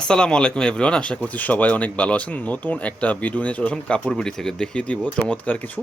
আসসালামু আলাইকুম এভরিওয়ান, আশা করছি সবাই অনেক ভালো আছেন। নতুন একটা ভিডিও নিয়ে চলে আসলাম কাপড় বিডি থেকে। দেখিয়ে দিব চমৎকার কিছু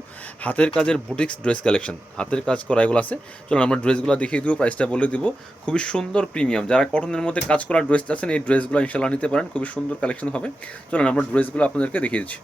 হাতের কাজের বুটিক্স ড্রেস কালেকশন। হাতের কাজ করা এগুলো আছে। চলুন আমরা ড্রেসগুলো দেখিয়ে দিব প্রাইসটা বলে দিব। খুবই সুন্দর প্রিমিয়াম যারা কটনের মধ্যে কাজ করা ড্রেস আছেন এই ড্রেসগুলো ইনশাল্লাহ নিতে পারেন। খুবই সুন্দর কালেকশন হবে। চলুন আমরা ড্রেসগুলো আপনাদেরকে দেখিয়ে দিচ্ছি।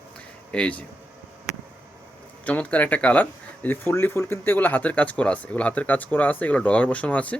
এই যে চমৎকার একটা কালার। এই যে ফুললি ফুল কিন্তু এগুলো হাতের কাজ করা আছে। এগুলো হাতের কাজ করা আছে, এগুলো ডলার বসানো আছে,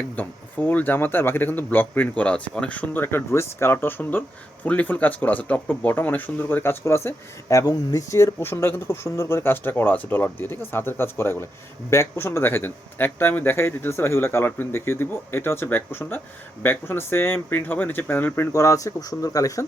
একদম ফুল জামাতে আর বাকিটা কিন্তু ব্লক প্রিন্ট করা আছে। অনেক সুন্দর একটা ড্রেস কালারটাও সুন্দর। ফুললি ফুল কাজ করা আছে টপ টপ বটম অনেক সুন্দর করে কাজ করা আছে এবং নিচের পোষণটা কিন্তু খুব সুন্দর করে কাজটা করা আছে ডলার দিয়ে, ঠিক আছে? হাতের কাজ করা এগুলো। ব্যাক পোষণটা দেখাই দেন। একটা আমি দেখাই ডিটেলসে বাকিগুলো কালার প্রিন্ট দেখিয়ে দিব। এটা হচ্ছে ব্যাক পোষণটা ব্যাক পোষণে সেম প্রিন্ট হবে, নিচে প্যানেল প্রিন্ট করা আছে, খুব সুন্দর কালেকশন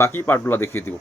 বাকি পার্টগুলো দেখিয়ে দিব।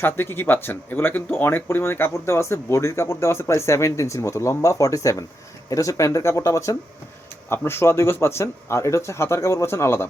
সাথে কি কি পাচ্ছেন? এগুলা কিন্তু অনেক পরিমাণে কাপড় দেওয়া আছে, বডির কাপড় দেওয়া আছে প্রায় সেভেন্টি ইঞ্চির মতো, লম্বা ফর্টি সেভেন এটা হচ্ছে প্যান্টের কাপড়টা পাচ্ছেন, আপনার সোয়া দুই গজ পাচ্ছেন, আর এটা হচ্ছে হাতার কাপড় পাচ্ছেন আলাদা।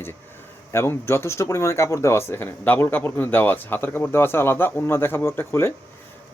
এই যে, এবং যথেষ্ট পরিমাণে কাপড় দেওয়া আছে এখানে ডাবল কাপড় কিন্তু দেওয়া আছে, হাতার কাপড় দেওয়া আছে আলাদা অন্য দেখাবো একটা খুলে।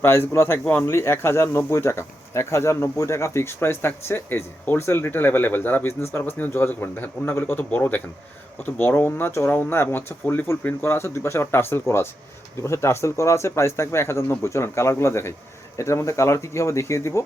প্রাইসগুলো থাকবে অনলি এক হাজার নব্বই টাকা। এক হাজার নব্বই টাকা ফিক্সড প্রাইস থাকছে। এই যে হোলসেল রিটেল অ্যাভেলেবেল যারা বিজনেস পারপাস নিয়ে যোগাযোগ করেন, দেখেন অন্যগুলি কত বড়, দেখেন, কত বড় ওন্না চড়া ওন্না এবং হচ্ছে ফুললি ফুল প্রিন্ট করা আছে দুই পাশে আবার টার্সেল করা আছে। দুই পাশে টার্সেল করা আছে প্রাইস থাকবে এক হাজার নব্বই। চলেন কালারগুলো দেখাই। এটার মধ্যে কালার কী কী হবে দেখিয়ে দিব।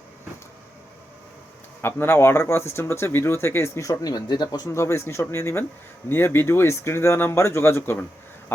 আপনারা অর্ডার করার সিস্টেম হচ্ছে ভিডিও থেকে স্ক্রিনশট নেবেন। যেটা পছন্দ হবে স্ক্রিনশট নিয়ে নেবেন। নিয়ে ভিডিও স্ক্রিনে দেওয়া নাম্বারে যোগাযোগ করবেন।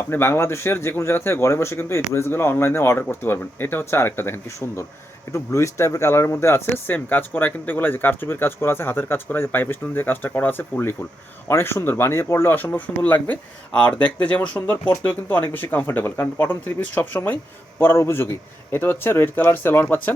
আপনি বাংলাদেশের যে কোনো জায়গা থেকে ঘরে বসে কিন্তু এই ড্রেসগুলো অনলাইনে অর্ডার করতে পারবেন। এটা হচ্ছে আরেকটা, দেখেন কি সুন্দর। একটু ব্লুইস টাইপের কালারের মধ্যে আছে সেম কাজ করা কিন্তু এগুলো যে কারচুপির কাজ করা আছে, হাতের কাজ করা যে পাইপ স্টোন যে কাজটা করা আছে, ফুললি ফুল। অনেক সুন্দর, বানিয়ে পড়লে অসম্ভব সুন্দর লাগবে। আর দেখতে যেমন সুন্দর, পরতেও কিন্তু অনেক বেশি কমফোর্টেবল কারণ কটন থ্রি পিস সবসময় পরার উপযোগী। এটা হচ্ছে রেড কালার সেলোয়ার পাচ্ছেন।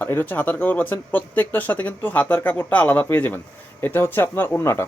আর এটা হচ্ছে হাতার কাপড় পাচ্ছেন। প্রত্যেকটার সাথে কিন্তু হাতার কাপড়টা আলাদা পেয়ে যাবেন। এটা হচ্ছে আপনার ওন্নাটা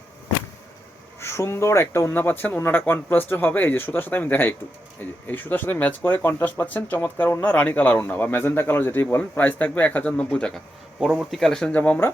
সুন্দর একটা ওন্না পাচ্ছেন ওন্নাটা কন্ট্রাস্টের হবে। এই যে সুতার সাথে আমি দেখাই একটু। এই যে, এই সুতার সাথে ম্যাচ করে কন্ট্রাস্ট পাচ্ছেন চমৎকার ওন্না রানী কালার ওন্না বা ম্যাজেন্টা কালার যেটাই বলেন প্রাইস থাকবে এক হাজার নব্বই টাকা। পরবর্তী কালেকশন যাব আমরা।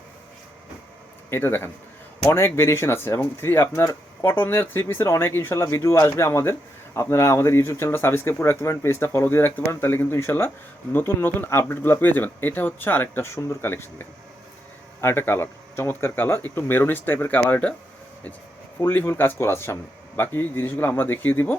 এটা দেখেন, অনেক ভেরিয়েশন আছে এবং থ্রি আপনার কটনের থ্রি পিসের অনেক ইনশাল্লাহ ভিডিও আসবে আমাদের। আপনারা আমাদের ইউটিউব চ্যানেলটা সাবস্ক্রাইব করে রাখতে পারেন পেজটা ফলো দিয়ে রাখতে পারেন, তাহলে কিন্তু ইনশাল্লাহ নতুন নতুন আপডেটগুলো পেয়ে যাবেন। এটা হচ্ছে আরেকটা সুন্দর কালেকশন দেখেন। আরেকটা কালার চমৎকার কালার একটু মেরোনিস টাইপের কালার এটা। এই যে ফুললি ফুল কাজ করা আছে সামনে। বাকি জিনিসগুলো আমরা দেখিয়ে দিব।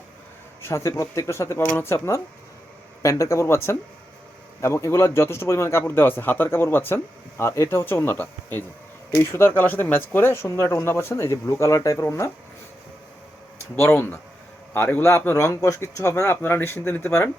সাথে প্রত্যেকটার সাথে পাবেন হচ্ছে আপনার প্যান্টের কাপড় পাচ্ছেন এবং এগুলোর যথেষ্ট পরিমাণে কাপড় দেওয়া আছে। হাতার কাপড় পাচ্ছেন। আর এটা হচ্ছে ওন্নাটা। এই যে, এই সুতার কালার সাথে ম্যাচ করে সুন্দর একটা ওন্না পাচ্ছেন। এই যে ব্লু কালার টাইপের ওন্না। বড় ওন্না। আর এগুলো আপনার রং কষ কিচ্ছু হবে না। আপনারা নিশ্চিন্তে নিতে পারেন।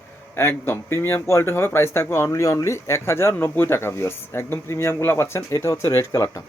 একদম প্রিমিয়াম কোয়ালিটি হবে। প্রাইস থাকবে অনলি অনলি এক হাজার নব্বই টাকা বিয়ার্স একদম প্রিমিয়ামগুলো পাচ্ছেন। এটা হচ্ছে রেড কালারটা।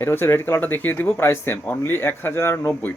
এটা হচ্ছে রেড কালারটা দেখিয়ে দিব প্রাইস সেম অনলি এক হাজার নব্বই।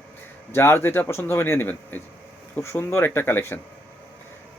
যার যেটা পছন্দ হবে নিয়ে নেবেন। এই যে, খুব সুন্দর একটা কালেকশন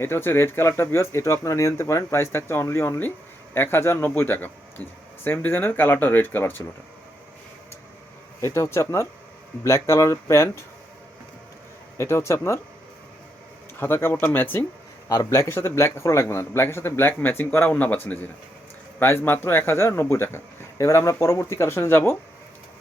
এটা হচ্ছে রেড কালারটা বিয়ার্স এটাও আপনারা নিয়ে নিতে পারেন। প্রাইস থাকছে অনলি অনলি এক হাজার নব্বই টাকা। সেম ডিজাইনের কালারটা রেড কালার ছিল ওটা। এটা হচ্ছে আপনার ব্ল্যাক কালারের প্যান্ট এটা হচ্ছে আপনার হাতার কাপড়টা ম্যাচিং আর ব্ল্যাকের সাথে ব্ল্যাক করা লাগবে না। ব্ল্যাকের সাথে ব্ল্যাক ম্যাচিং করা অন্য পাচ্ছেন যেটা। প্রাইস মাত্র এক হাজার নব্বই টাকা। এবার আমরা পরবর্তী কালেকশনে যাব।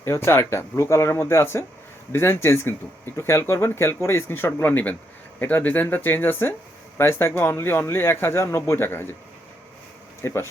এ হচ্ছে আরেকটা ব্লু কালারের মধ্যে আছে। ডিজাইন চেঞ্জ কিন্তু। একটু খেয়াল করবেন, খেয়াল করে স্ক্রিনশটগুলো নেবেন। এটা ডিজাইনটা চেঞ্জ আছে। প্রাইস থাকবে অনলি অনলি এক হাজার নব্বই টাকা যে। এই পাশ।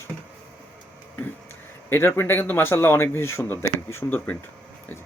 এটার প্রিন্টটা কিন্তু মাসাল্লাহ অনেক বেশি সুন্দর, দেখেন কি সুন্দর প্রিন্ট এই যে।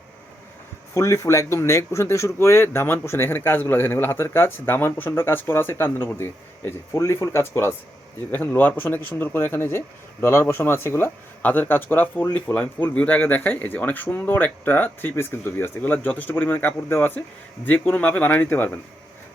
ফুললি ফুল একদম নেক পোষণ থেকে শুরু করে দামান পোষণ এখানে কাজগুলো দেখেন এগুলো হাতের কাজ, দামান পোষণটা কাজ করা আছে উপর দিকে এই যে ফুললি ফুল কাজ করা আছে। দেখেন লোয়ার পোষণে কি সুন্দর করে এখানে যে ডলার বসানো আছে এগুলো। হাতের কাজ করা ফুললি ফুল। আমি ফুল ভিউটা আগে দেখাই। এই যে অনেক সুন্দর একটা থ্রি পিস কিন্তু বি আছে এগুলো যথেষ্ট পরিমাণে কাপড় দেওয়া আছে। যে কোনো মাপে বানিয়ে নিতে পারবেন।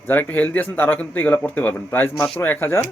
যারা একটু হেলদি আছেন, তারাও কিন্তু এগুলো পড়তে পারবেন। প্রাইস মাত্র এক হাজার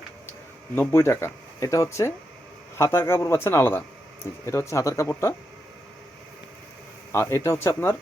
নব্বই টাকা। এটা হচ্ছে হাতার কাপড় পাচ্ছেন আলাদা। এটা হচ্ছে হাতার কাপড়টা। আর এটা হচ্ছে আপনার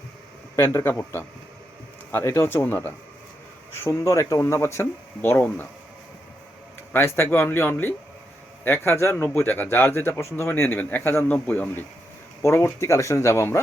প্যান্টের কাপড়টা। আর এটা হচ্ছে ওন্নাটা। সুন্দর একটা ওন্না পাচ্ছেন, বড় ওন্না। প্রাইস থাকবে অনলি অনলি এক হাজার নব্বই টাকা। যার যেটা পছন্দ হবে নিয়ে নেবেন, এক হাজার নব্বই অনলি পরবর্তী কালেকশনে যাব আমরা।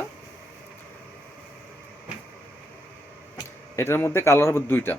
এটার মধ্যে কালার হবে দুইটা।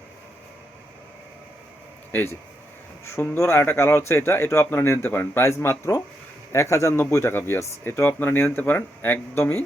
এই যে, সুন্দর আর একটা কালার হচ্ছে এটা, এটাও আপনারা নিয়ে নিতে পারেন। প্রাইস মাত্র এক হাজার নব্বই টাকা বিয়ার্স এটাও আপনারা নিয়ে নিতে পারেন। একদমই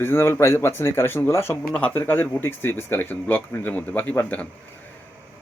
রিজনেবল প্রাইসে পাচ্ছেন এই কালেকশনগুলো সম্পূর্ণ হাতের কাজের boutique three piece collection block প্রিন্টের মধ্যে। বাকি পার্ট দেখান।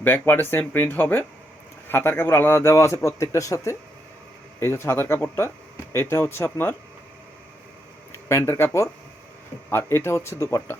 ব্যাক পার্টে সেম প্রিন্ট হবে। হাতার কাপড় আলাদা দেওয়া আছে প্রত্যেকটার সাথে। এই হচ্ছে হাতার কাপড়টা, এটা হচ্ছে আপনার প্যান্টের কাপড়, আর এটা হচ্ছে দুপাট্টা।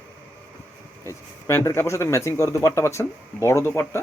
এই প্যান্টের কাপড়ের সাথে ম্যাচিং করে দুপাট্টা পাচ্ছেন, বড় দুপাট্টা,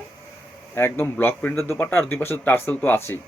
একদম ব্লক প্রিন্টের দুপাট্টা, আর দুই পাশে টার্সেল তো আছেই।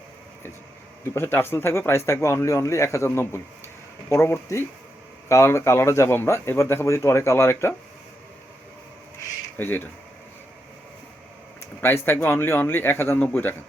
দুই পাশে টার্সেল থাকবে প্রাইস থাকবে অনলি অনলি এক হাজার নব্বই। পরবর্তী কালার কালারে যাব আমরা। এবার দেখাবো যে টরে কালার একটা। এই যে এটা। প্রাইস থাকবে অনলি অনলি এক হাজার নব্বই টাকা।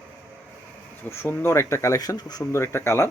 খুব সুন্দর একটা কালেকশন খুব সুন্দর একটা কালার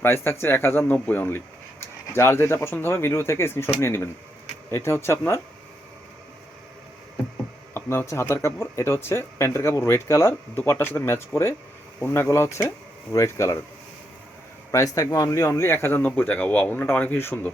প্রাইস থাকছে এক হাজার নব্বই অনলি যার যেটা পছন্দ হবে ভিডিও থেকে স্ক্রিনশট নিয়ে নেবেন। এটা হচ্ছে আপনার আপনার হচ্ছে হাতার কাপড়, এটা হচ্ছে প্যান্টের কাপড় রেড কালার দুপাট্টার সাথে ম্যাচ করে ওড়নাগুলো হচ্ছে রেড কালার প্রাইস থাকবে অনলি অনলি এক হাজার নব্বই টাকা। ওয়া ওড়নাটা অনেক বেশি সুন্দর।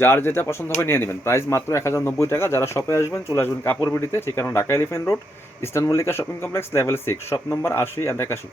যার যেটা পছন্দ হবে নিয়ে নেবেন। প্রাইস মাত্র এক হাজার নব্বই টাকা। যারা শপে আসবেন, চলে আসবেন কাপড় বিডিতে ঠিকানা Dhaka Elephant Road Eastern Mallika Shopping Complex level six shop number আশি অ্যান্ড একাশি।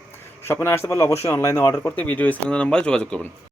শপে না আসতে পারলে অবশ্যই অনলাইনে অর্ডার করতে ভিডিও স্ক্রিনের নাম্বারে যোগাযোগ করবেন।